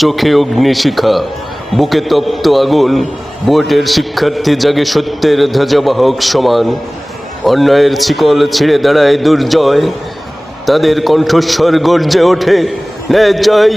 চোখে অগ্নিশিখা, বুকে তপ্ত আগুন, বুয়েটের শিক্ষার্থী জাগে সত্যের ধ্বজবাহক সমান। অন্যায়ের শিকল ছিঁড়ে দাঁড়ায় দুর্জয়, তাদের কণ্ঠস্বর গর্জে ওঠে, ন্যায় চাই,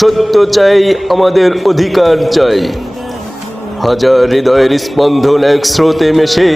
সত্য চাই, আমাদের অধিকার চাই। হাজার হৃদয়ের স্পন্দন এক স্রোতে মেশে,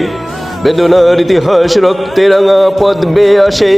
বেদনার ইতিহাস রক্তে রাঙা পদ বেয়ে আসে,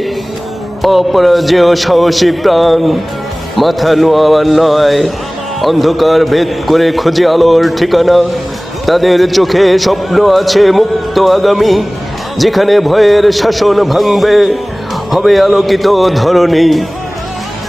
অপরাজেয় সাহসী প্রাণ মাথা নোয়াবার নয়। অন্ধকার ভেদ করে খোঁজে আলোর ঠিকানা। তাদের চোখে স্বপ্ন আছে মুক্ত আগামী, যেখানে ভয়ের শাসন ভাঙবে। হবে আলোকিত ধরণী।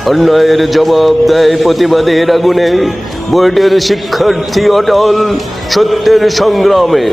অন্যায়ের জবাব দেয় প্রতিবাদের আগুনে। বোর্ডের শিক্ষার্থী অটল সত্যের সংগ্রামে।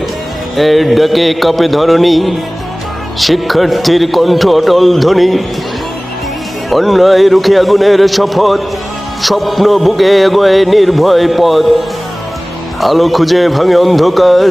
এর ডাকে কাপে ধরণী। শিক্ষার্থীর কণ্ঠ অটল ধ্বনি। অন্যায় রুখে আগুনের শপথ, স্বপ্ন বুকে এগোয় নির্ভয় পথ। আলো খুঁজে ভাঙে অন্ধকার,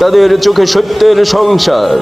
তাদের চোখে সত্যের সংসার।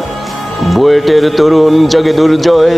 বুয়েটের তরুণ জাগে দুর্জয়,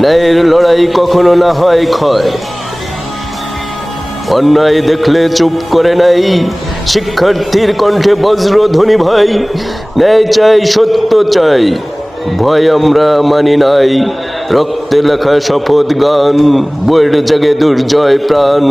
ন্যায়ের লড়াই কখনো না হয় ক্ষয়। অন্যায় দেখলে চুপ করে নাই, শিক্ষার্থীর কণ্ঠে বজ্র ধ্বনি ভাই ন্যায় চাই সত্য চাই, ভয় আমরা মানি নাই। রক্তে লেখা শপথ গান, বইয়ের জাগে দুর্জয় প্রাণ।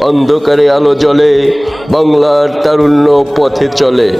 অন্ধকারে আলো জ্বলে, বাংলার তারুণ্য পথে চলে।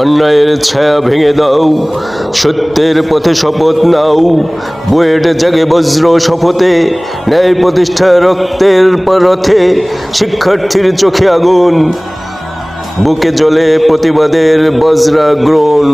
অন্যায়ের ছায়া ভেঙে দাও, সত্যের পথে শপথ নাও। বুয়েট জাগে বজ্র শপথে, ন্যায় প্রতিষ্ঠা রক্তের পর রথে শিক্ষার্থীর চোখে আগুন। বুকে জ্বলে প্রতিবাদের বজ্রা গ্রহণ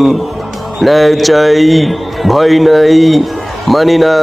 ন্যায় চাই, ভয় নাই, মানি না,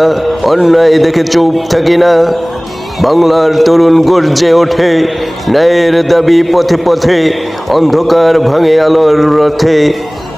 অন্যায় দেখে চুপ থাকি না। বাংলার তরুণ গর্জে ওঠে, ন্যায়ের দাবি পথে পথে, অন্ধকার ভাঙে আলোর রথে।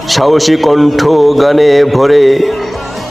সাহসী কণ্ঠ গানে ভরে,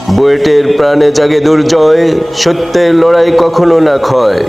বুয়েটের প্রাণে জাগে দুর্জয়, সত্যের লড়াই কখনো না ক্ষয়।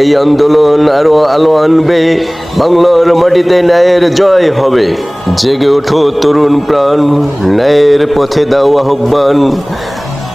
এই আন্দোলন আরও আলো আনবে, বাংলার মাটিতে ন্যায়ের জয় হবে। জেগে ওঠো তরুণ প্রাণ, ন্যায়ের পথে দাও আহ্বান।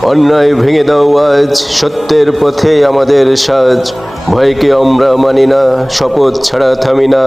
অন্যায় ভেঙে দাও আজ, সত্যের পথে আমাদের সাজ। ভয়কে আমরা মানি না, শপথ ছাড়া থামি না।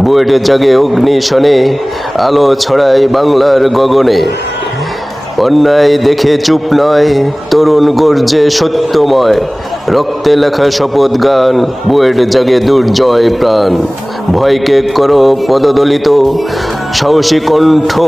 বুয়েটে জাগে অগ্নি শনে, আলো ছড়ায় বাংলার গগনে। অন্যায় দেখে চুপ নয়, তরুণ গর্জে সত্যময়। রক্তে লেখা শপথ গান, বুয়েট জাগে দুর্জয় প্রাণ। ভয়কে করো পদদলিত, সাহসী কণ্ঠ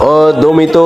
অদমিত।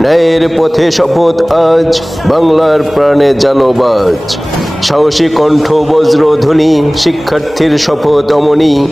ন্যায়ের পথে শপথ আজ, বাংলার প্রাণে জালোবাজ সাহসী কণ্ঠ, বজ্রধ্বনি, শিক্ষার্থীর শপথ অমনি।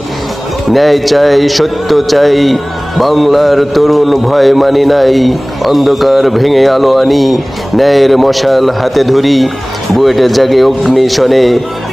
ন্যায় চাই, সত্য চাই বাংলার তরুণ ভয় মানি নাই, অন্ধকার ভেঙে আলো আনি, ন্যায়ের মশাল হাতে ধরি, বুয়েটে জাগে অগ্নি শনে,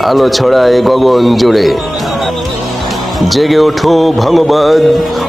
আলো ছড়ায় গগন জুড়ে জেগে ওঠো ভাঙবাদ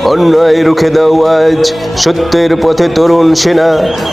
অন্যায় রুখে দাও আজ, সত্যের পথে তরুণ সেনা,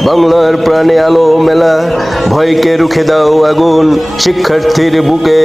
বাংলার প্রাণে আলো মেলা, ভয়কে রুখে দাও আগুন, শিক্ষার্থীর বুকে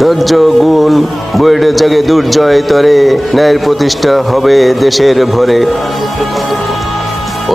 ধৈর্য, গুণ বইটে জাগে দুর্জয় তরে ন্যায়ের প্রতিষ্ঠা হবে দেশের ভরে।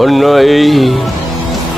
অন্যায়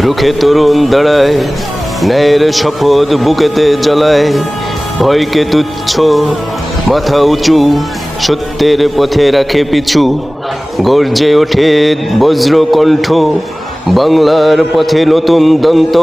রুখে তরুণ দাঁড়ায়, ন্যায়ের শপথ বুকেতে জ্বলায়, ভয়কে তুচ্ছ, মাথা উঁচু, সত্যের পথে রাখে পিছু। গর্জে ওঠে বজ্রকণ্ঠ, বাংলার পথে নতুন দন্ত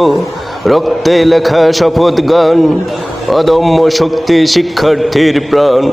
রক্তে লেখা শপথ গান, অদম্য শক্তি শিক্ষার্থীর প্রাণ।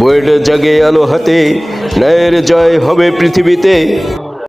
বইয়ের জাগে আলো হাতে, ন্যায়ের জয় হবে পৃথিবীতে।